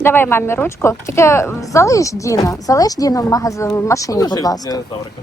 Давай мамі ручку. Тільки залиш Діну. Залиш Діну в магазин в машині, будь ласка. Динозаврика.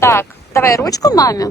Так, давай ручку мамі.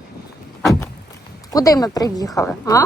Куди ми приїхали? А?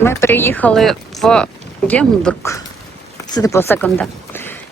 Ми приїхали в Гембург. Це типу секонда.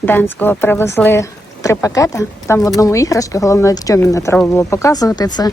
Данського привезли три пакети. Там в одному іграшки, головне Тьомі не треба було показувати це.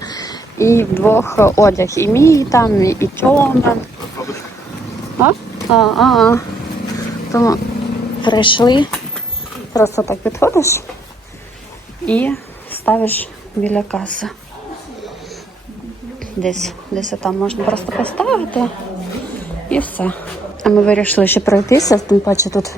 І вдвох одяг. І мій там, і Тьома. А? А, а, а. Тому прийшли. Просто так підходиш і ставиш біля каси. Десь, десь там можна просто поставити і все. А ми вирішили ще пройтися, тим паче тут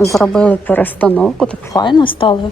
зробили перестановку, так файно стало.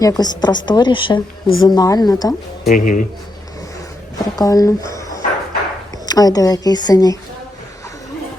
Якось просторіше, зонально, так? Угу. Прикольно. Ой, диви, який синій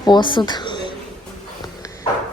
посуд.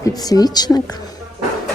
Підсвічник.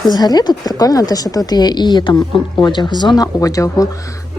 Взагалі тут прикольно те, що тут є і там одяг, зона одягу,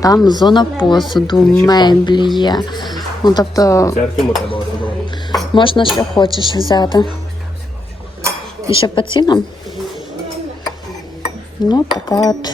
там зона посуду, меблі є. Ну, тобто можна що хочеш взяти. І що по цінам? Ну, така от.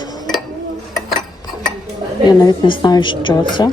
Я навіть не знаю, що це.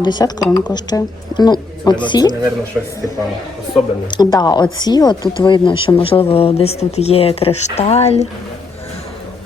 50 крон коштує. Ну, оці. Це, мабуть, щось типа особливе. Да, оці от тут видно, що можливо десь тут є кришталь.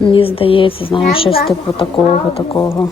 Мені здається, знаю, щось типу такого, такого.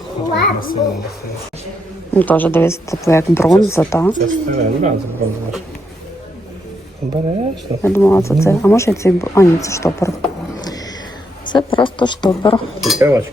Ну теж дивись, типу як бронза, так? Це старе, ну да, це бронзове. Обережно. Я думала, це це. А може це. А, ні, це штопор. Це просто штопор. Відкривачка.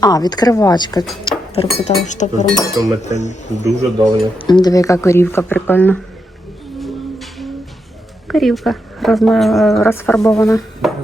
А, відкривачка. Перепутала штопором. Це металь дуже довго. Диви, яка корівка прикольна. Корівка розма... розфарбована.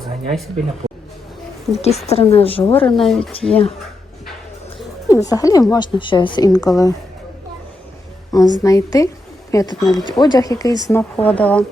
Зганяйся біля Якісь тренажери навіть є. Ну, Взагалі можна щось інколи знайти. Я тут навіть одяг якийсь знаходила.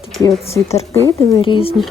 Такі от світерки, диви різні.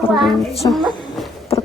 Продаються.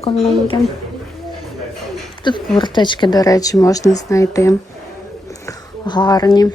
Прикольненькі. Тут курточки, до речі, можна знайти. Гарні,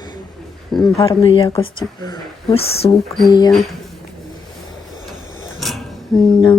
гарної якості. Ось сукні є. Да.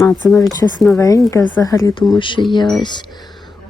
А, це навіть щось новеньке взагалі, тому що є ось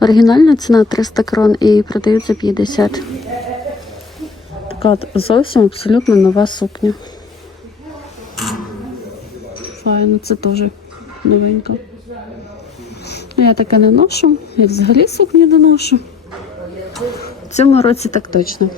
оригінальна ціна 300 крон і продається 50. Така зовсім абсолютно нова сукня. Файно, це теж новенька. Ну, Я таке не ношу, я взагалі сукні не ношу. В цьому році так точно.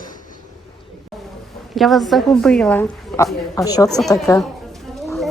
Я вас загубила. А, а що це таке?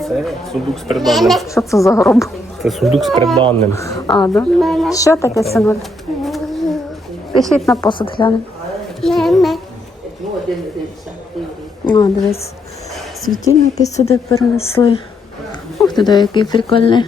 Це сундук з придбаним. Що це за гроб? Це сундук з придбаним. А, да? Що таке, синуль? Пішліть на посуд глянемо. О, дивись. Світильники сюди перенесли. Ух ти, да, який прикольний.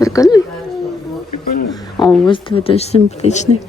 Прикольний? О, ось диви, теж симпатичний.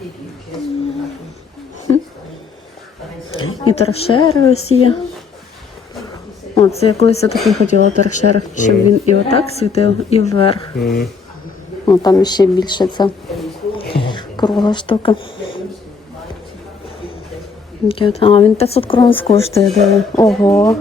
І торшери ось є. О, це я колись такий хотіла торшер, щоб він і отак світив, і вверх. М. Ну, там ще більше ця кругла штука. А, він 500 крон коштує, диви. Ого.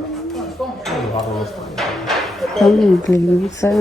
Та, ну, блін, це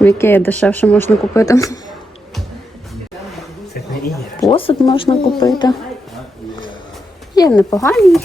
в Ікеї дешевше можна купити. Посуд можна купити. Є в непоганій,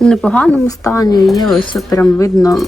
в непоганому стані, є ось прям видно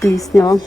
пісня.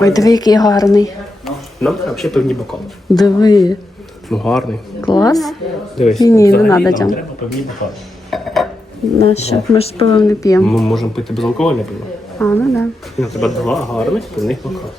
Ой, диви, який гарний. Нам треба ще певні бокали. Диви. Ну гарний. Клас. Дивись. Ні, не взагалі надо, треба певні бокали. Нащо? Ми ж з пивом не п'ємо. Ми можемо пити безалкогольне пиво. А, ну да. І нам треба два гарних пивних бокали.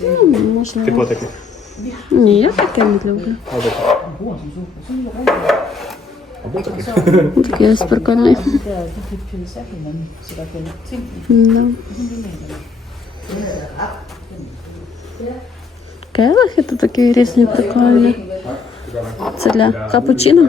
Ну, можливо. Типу таких. Ні, я таке не люблю. Або таких. Або таких. Ну, Такий ось прикольний. Да. Келихи тут такі різні прикольні. Це для капучино,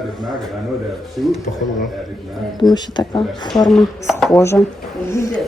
тому що така форма схожа.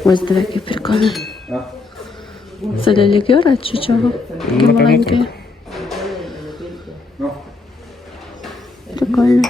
Ось диви, який прикольний. Це для лікера чи чого? Такий напевно, маленький. Прикольно.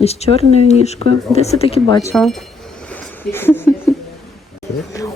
І з чорною ніжкою. Десь я таки бачила.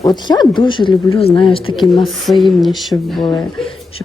От я дуже люблю, знаєш, такі масивні, щоб були.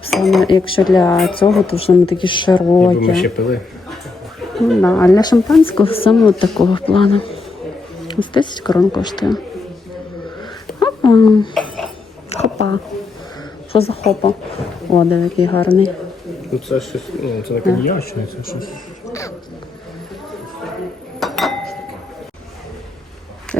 Щоб саме, якщо для цього, то саме такі Якби широкі. ми ще пили. Ну, да. А для шампанського саме от такого плану. Ось 10 крон коштує. Хопа. Хопа. Що за хопа? О, диви, який гарний. Ну це щось, ну це не коньячне, це щось.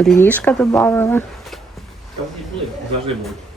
Ліжка додали.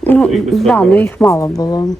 Ну, без да, ну їх мало було.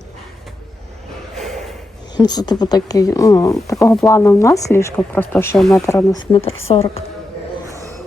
Ну, Це типу такий, ну, такого плану в нас ліжко, просто що метр у нас метр сорок.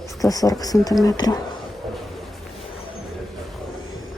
140 сантиметрів.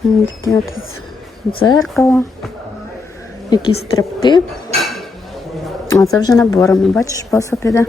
Такі от дзеркало, якісь стрибки. А це вже наборами, бачиш, посуд іде.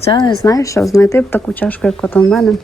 Це, знаєш, що знайти б таку чашку, як от у мене.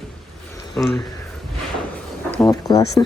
Було б класно.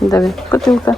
Диви, котилка.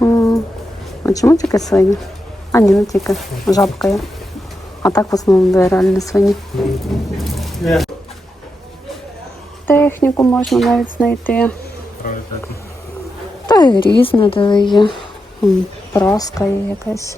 Ну, А чому тільки свині? А ні, не тільки. Жабка є. А так в основному де реально свині. Техніку можна навіть знайти. Та й різне, де є. Праска є якась.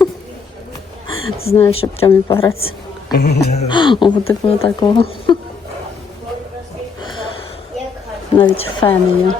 Знаю, щоб Тьомі погратися. О, типу такого. Навіть фен є.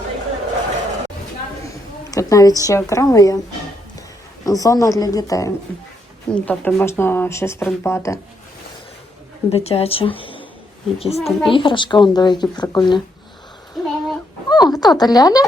Тут навіть ще окремо є зона для дітей. Ну, тобто можна щось придбати дитяче. Якісь там іграшки, он диви, які прикольні. О, хто то Ляля?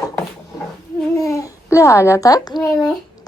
Ляля, так?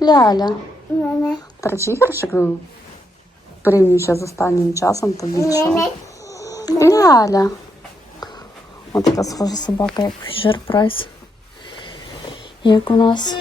Ляля. До іграшок ну, порівнюючи з останнім часом, то більше. Ляля. Ось така схожа собака, як Фішер Прайс. Як у нас.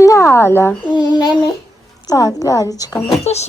Ляля. Так, лялечка, бачиш?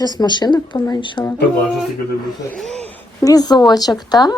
Вже машинок поменшала. Візочок, так?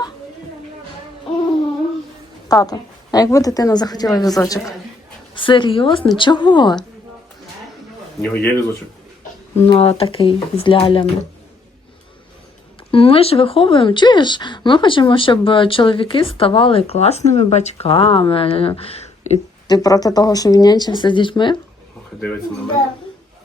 Тато, а якби дитина захотіла візочок? Серйозно? Чого? У нього є візочок. Ну, а такий з лялями. Ми ж виховуємо, чуєш? Ми хочемо, щоб чоловіки ставали класними батьками. І ти проти того, що він нянчився з дітьми? Дивиться на мене.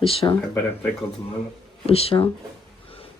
І що? Хай бере приклад з мене. І що?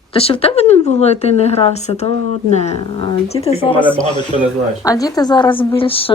Та що в тебе не було і ти не грався, то одне. А діти Ти про мене зараз. багато чого не знаєш. А діти зараз більш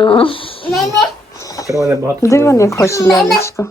Ти мене багато чого не дивно знаєш. хоче лялечко.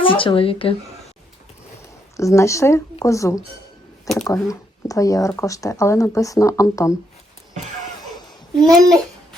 Ці чоловіки. Знайшли козу. Прикольно. 2 євро коштує, але написано Антон.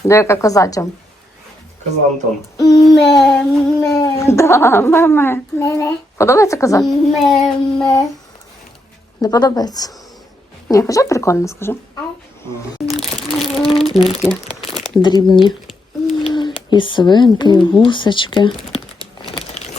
Де яка коза Тьом? Казав Антон. Да, меме. Подобається коза? Не подобається. Ні, хоча прикольно, скажи. Ну, Які дрібні. І свинки, і гусочки,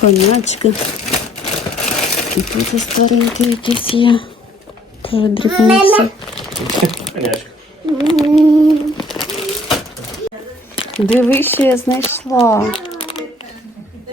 конячки. І тут і старенькі якісь є. Дуже дрібниці. Диви, що я знайшла.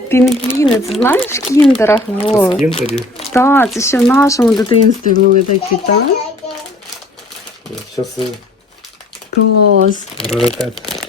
Пінгвіни, ти знаєш в кіндерах? Во. Так, це ще в нашому дитинстві були такі, так? Щас Клас. раритет.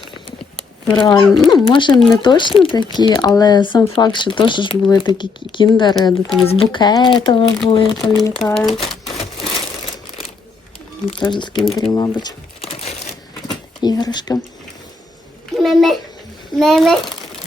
Реально, ну може не точно такі, але сам факт, що теж ж були такі кіндери, де там з букетами були, пам'ятаю. Ну, Теж з кіндерів, мабуть. Іграшки.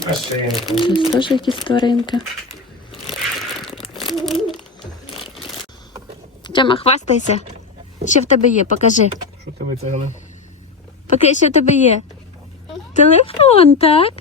А ще є Щось теж якісь тваринки. Тьома, хвастайся. Що в тебе є? Покажи. Що ти витягли? Покажи, що в тебе є. Телефон, так?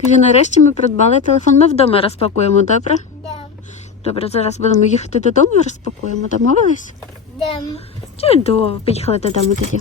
Каже, нарешті ми придбали телефон. Ми вдома розпакуємо, добре? Добре, зараз будемо їхати додому і розпакуємо. Домовились? Дем. Чудово, поїхали додому тоді.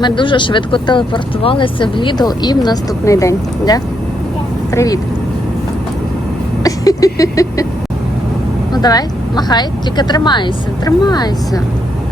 Ми дуже швидко телепортувалися в Лідл і в наступний день. Да? Привіт. ну давай, махай, тільки тримайся, тримайся.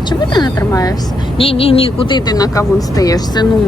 Чому ти не тримаєшся? Ні, ні, ні, куди ти на кавун стоїш? Сину,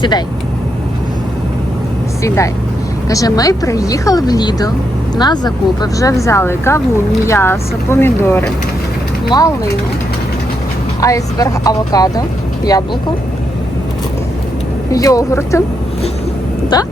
сідай. Сідай. Каже, ми приїхали в Лідл на закупи, вже взяли кавун, м'ясо, помідори, малину, айсберг, авокадо, яблуко, йогурти. Так?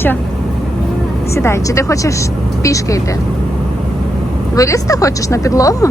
Що? Сідай, чи ти хочеш пішки йти? Вилізти хочеш на підлогу?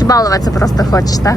Чи балуватися просто хочеш, так?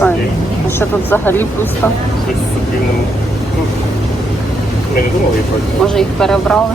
Ой, а що тут взагалі пусто? Щось Ми не думали про Може їх перебрали?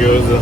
гьоза.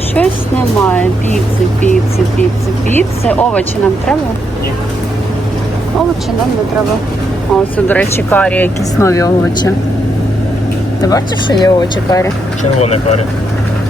Щось немає. Піци, піци, піци, піци. Овочі нам треба? Ні. Овочі нам не треба. О, це, до речі, карі, якісь нові овочі. Ти бачиш, що є овочі карі? Червоне карі.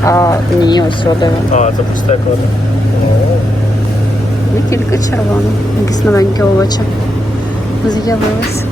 А ні, ось сюди. А, це пусте карі. Не тільки червоні, якісь новенькі овочі. З'явились.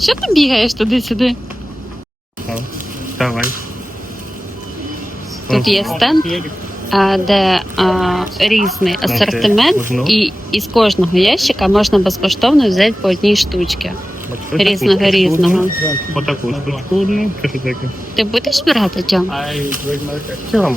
Що ти бігаєш туди-сюди? Давай. Тут є стенд, де а, різний асортимент, і із кожного ящика можна безкоштовно взяти по одній штучці. Різного, різного. Отаку штучку одну. Це що таке? Ти будеш брати Тьом? Цьому.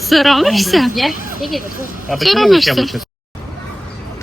Соромишся? А ми це?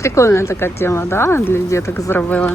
Прикольна така тема, да? Для діток зробила.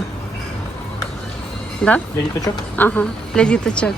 Да? Для діточок? Ага, для діточок.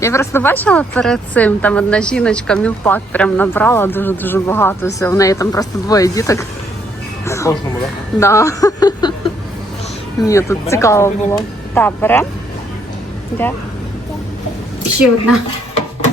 Я просто бачила перед цим, там одна жіночка мілпак прям набрала дуже-дуже багато всього. В неї там просто двоє діток. На кожному, так? Да. Ні, тут цікаво було. Так, берем. Да. Ще одна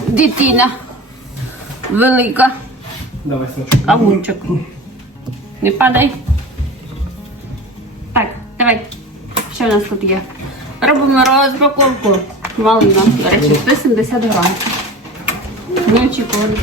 дитина. Велика. Давай, смачку. Кавунчик. Не падай. Так, давай. Що у нас тут є? Робимо розпаковку. Малина, до речі, 170 грам. Не очікувано.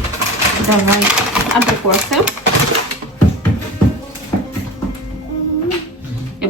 Давай. Абрикоси.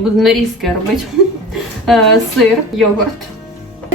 Буду нарізки робити. Е, Сир, йогурт.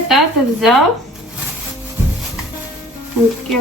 Тато взяв. Такі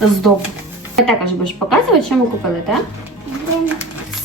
здобу. Ти також будеш показувати, що ми купили, так?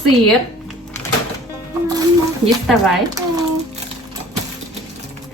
Сир. Діставай.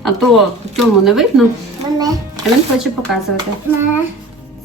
А то цьому не видно, Мене. а він хоче показувати. Мене.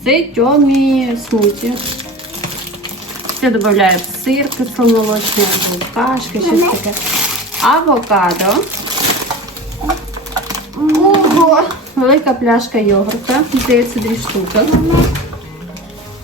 Це тьомі смуті. Це додають сир кисломолочний, або кашки, щось таке. Авокадо. Ого. Велика пляшка йогурта, здається, дві штуки.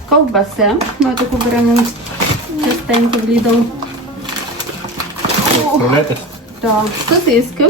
Ковбаси. Ми таку беремо частенько в. Справляєтесь? Так, сосиски.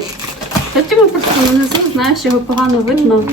Ми просто внизу, знаєш, його погано видно.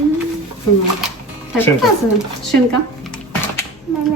Так, Шинка. Шинка.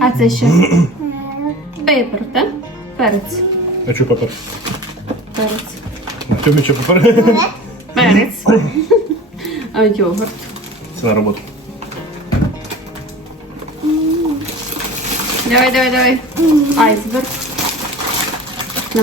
А це що? Пепер, так? Перець. А чу папер? Перець. Чому чу папер? Перець. А, Йогурт. Це на роботу. Давай, давай, давай. Айсберг. На.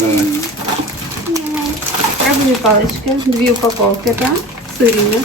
Давай. Крабові палички, дві упаковки, так? Сиріни.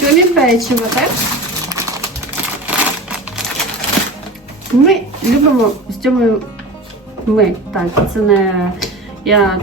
Тюмі печиво, так? Ми любимо з Тьомою ми. Так, це не. Я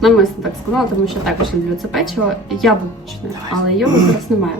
намисно так сказала, тому що також люблю це печиво яблучне, але його зараз немає.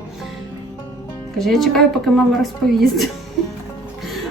Каже, я чекаю, поки мама розповість.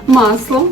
Масло.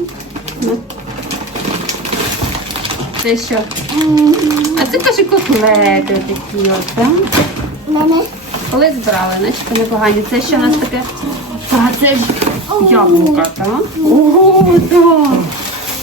Це що? А це каже котлети такі от, так? Коли збирали, наче непогані. Це що у нас таке? А, це яблука, так? Ого, так.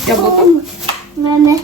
Яблуко. Мене.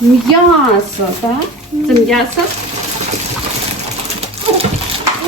М'ясо, так? Це м'ясо.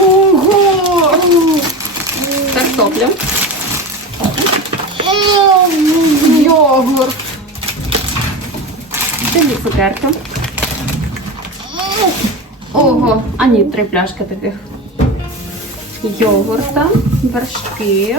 Ого! Картопля. Йогурт. Дві цукерки. Ого, а ні, три пляшки таких. Йогурта, вершки.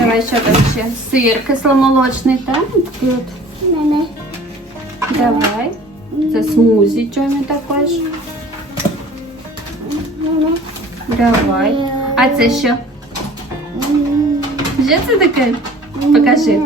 Давай що там ще? Сир кисломолочний, так? От. Мене. Давай. Це смузі чомі також. Давай. А це що? Що це таке? Покажи.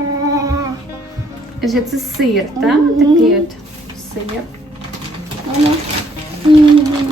Покажи, це сир, так? Такий от сир.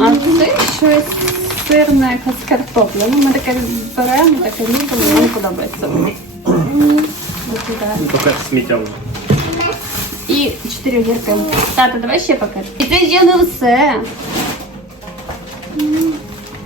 А це щось сирне якась картопля. Ну, ми таке беремо, таке любимо, нам подобається. Ось туди. Пакет сміття вже. І чотири огірки. Тата, давай ще пакет. І це ще не все.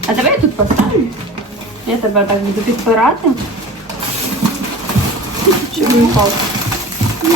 А давай тут поставимо. Я тебе так буду підпирати. Щоб не впав. Це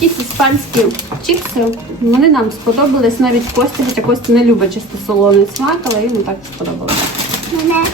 якісь іспанські чіпси. Вони нам сподобались навіть Кості, хоча Костя не любить чисто солоний смак, але йому так сподобалось. Мене.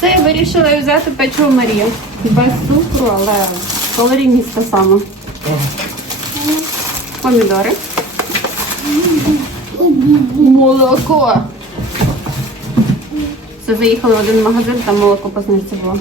Це я вирішила взяти печиво Марія. Без цукру, але калорійність та сама. Помідори. Молоко. Це заїхали в один магазин, там молоко по знижці було.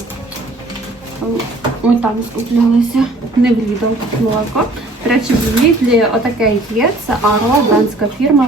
Ми там скуплялися. Не в молоко. До речі, в Лідлі отаке є, це Аро, данська фірма,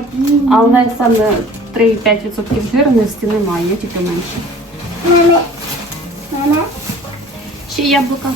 але саме 3,5% жирності немає, є тільки менше. Мене. Ще яблука.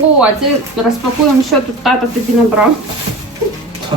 О, це розпакуємо, що тут тато тобі набрав. А.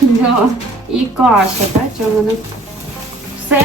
Да. І каша, так, чого вона? Все?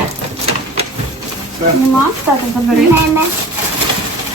Все. Нема? Тато забери. Мене.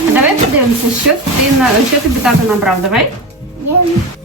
Давай подивимося, що ти на що тобі тато набрав. Давай.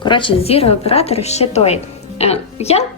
Коротше, зіро оператор ще той. Е, я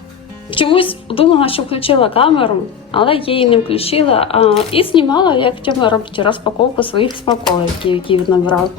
чомусь думала, що включила камеру, але її не включила. А, і знімала, як Тьома робить розпаковку своїх смаколиків, які він набрав.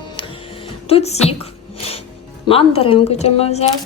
Тут сік, мандаринку Тьома взяв,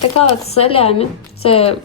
така от салямі. Це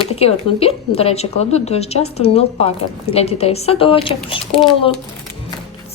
отакий от набір, до речі, кладуть дуже часто в мілпакет для дітей в садочок, в школу.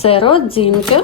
Це родзинки.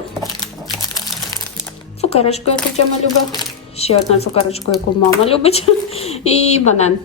Цукерочку, яку Тьома любить. Ще одна цукерочка, яку мама любить. І банан.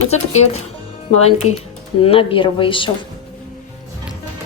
Оце такий от маленький набір вийшов.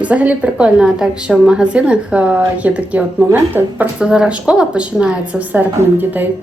Взагалі прикольно, так що в магазинах е, є такі от моменти. Просто зараз школа починається в серпні дітей.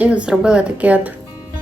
І зробили таку от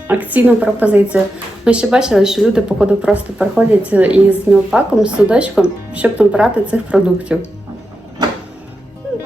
акційну пропозицію. Ми ще бачили, що люди, походу, просто приходять із мілпаком, з судочком, щоб набрати цих продуктів.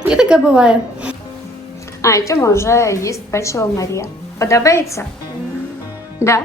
І таке буває. А, і Тьома вже їсть печиво Марія. Подобається? Да?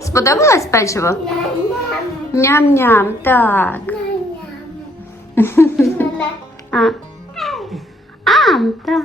Сподобалось печиво? Ням-ням, так. Мене. А. А, так.